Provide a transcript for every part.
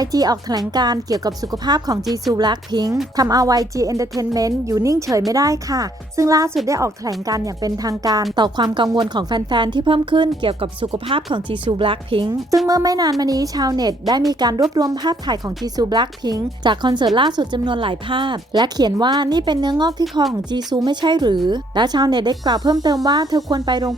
YG ออกแถลงการเกี่ยวกับสุขภาพของ Jisoo Blackpink ทำเอา YG Entertainment อยู่นิ่งเฉยไม่ได้ค่ะ ซึ่งล่าสุดได้ออกแถลงการอย่างเป็นทางการต่อความกังวลของแฟน ๆ ที่เพิ่มขึ้นเกี่ยวกับสุขภาพของ Jisoo Blackpink ซึ่งเมื่อไม่นานมานี้ชาวเน็ต ได้มีการรวบรวมภาพถ่ายของ Jisoo Blackpink จากคอนเสิร์ตล่าสุดจำนวนหลายภาพ และเขียนว่านี่เป็นเนื้องอกที่คอของ Jisoo ไม่ใช่หรือ และชาวเน็ตได้กล่าวเพิ่มเติมว่าเธอควรไปโรง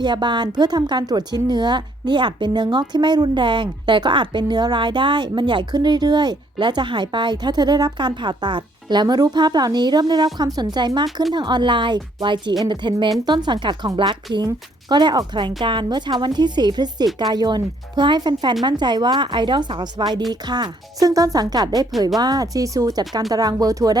พยาบาล เพื่อทำการตรวจชิ้นเนื้อ นี่อาจเป็นเนื้องอกที่ไม่รุนแรง แต่ก็อาจเป็นเนื้อร้ายได้ มันใหญ่ขึ้นเรื่อยๆ และจะหายไปถ้าเธอได้รับการผ่าตัด และเมื่อรูปภาพเหล่านี้เริ่มได้รับความสนใจมากขึ้นทางออนไลน์ YG Entertainment ต้นสังกัดของ Blackpink ก็ได้ออกแถลงการเมื่อเช้าวันที่ 4 พฤศจิกายน เพื่อให้แฟนๆ มั่นใจว่าไอดอลสาวสบายดีค่ะ ซึ่งต้นสังกัดได้เผยว่าจีซูจัดการตารางเวิร์ทัวร์ไ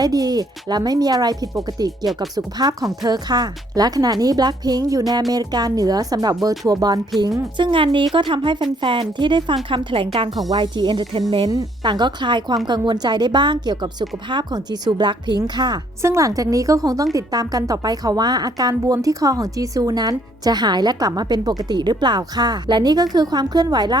ด้ดี และไม่มีอะไรผิดปกติเกี่ยวกับสุขภาพของเธอค่ะ และขณะนี้ Blackpink อยู่ในอเมริกาเหนือสำหรับเวิร์ทัวร์บอลพิงซึ่งงานนี้ก็ทำให้แฟนๆ ที่ได้ฟังคำแถลงการของ YG Entertainment ต่างก็คลายความกังวลใจได้บ้างเกี่ยวกับสุขภาพของจีซู Blackpink ค่ะ ซึ่งหลังจากนี้ก็คงต้องติดตามกันต่อไปค่ะว่าอาการบวมที่คอของจีซูนั้นจะหายและกลับมาเป็นปกติหรือเปล่าค่ะ และนี่ก็คือความเคลื่อนไหวล่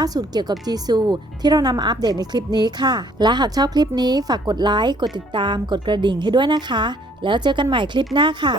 าสุดเกี่ยวกับจีซู ที่เรานำมาอัปเดตในคลิปนี้ค่ะ และหากชอบคลิปนี้ฝากกดไลค์กดติดตาม กดกระดิ่งให้ด้วยนะคะ แล้วเจอกันใหม่คลิปหน้าค่ะ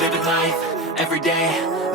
Living life every day,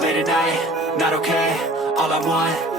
late at night, not okay. All I want,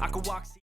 I could walk.